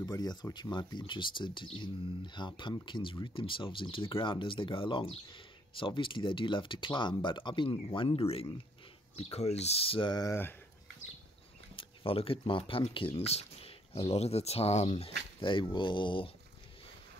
everybody. I thought you might be interested in how pumpkins root themselves into the ground as they go along. So obviously they do love to climb, but I've been wondering because uh, if I look at my pumpkins, a lot of the time they will,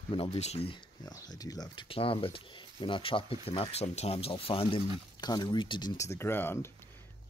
I mean obviously, yeah, they do love to climb, but when I try to pick them up sometimes I'll find them kind of rooted into the ground.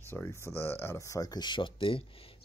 Sorry for the out of focus shot there.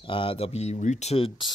Uh, they'll be rooted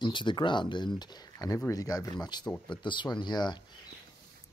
into the ground and I never really gave it much thought, but this one here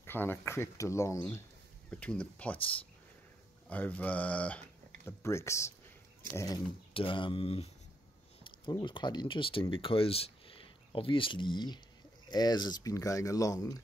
kind of crept along between the pots over the bricks. And um, I thought it was quite interesting because obviously as it's been going along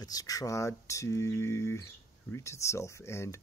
it's tried to root itself and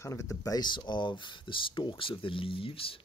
kind of at the base of the stalks of the leaves.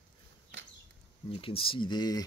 And you can see there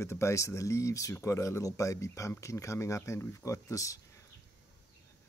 at the base of the leaves. We've got a little baby pumpkin coming up and we've got this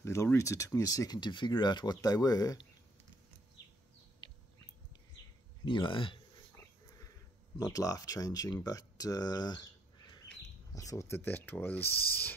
little roots. It took me a second to figure out what they were. Anyway not life changing but uh, I thought that that was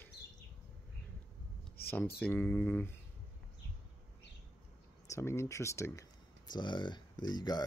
something something interesting. So there you go.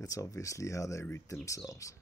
That's obviously how they root themselves